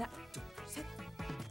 하나, 둘, 셋.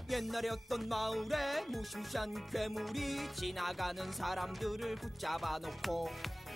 옛날에 어떤 마을에 무시무시한 괴물이 지나가는 사람들을 붙잡아 놓고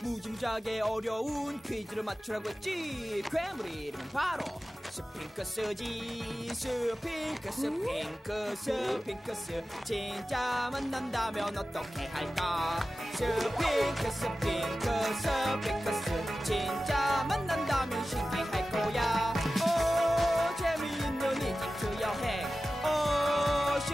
무지무지하게 어려운 퀴즈를 맞추라고 했지. 괴물 이름은 바로 스핑크스지 스핑크 스 핑크 스 핑크스. 진짜 만난다면 어떻게 할까? 스핑크 스 핑크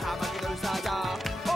사막의 돌사자 오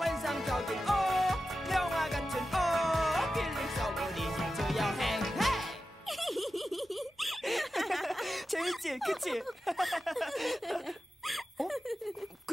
환상적인 오 영화 같은 오 필름 속 우리 제주 여행 헤이! 재밌지 그치?